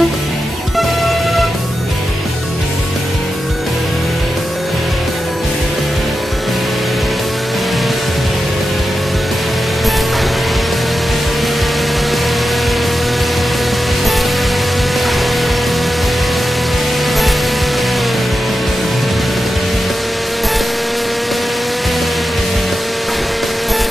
Bye.